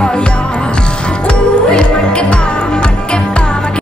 Yeah.